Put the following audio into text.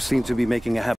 seem to be making a habit.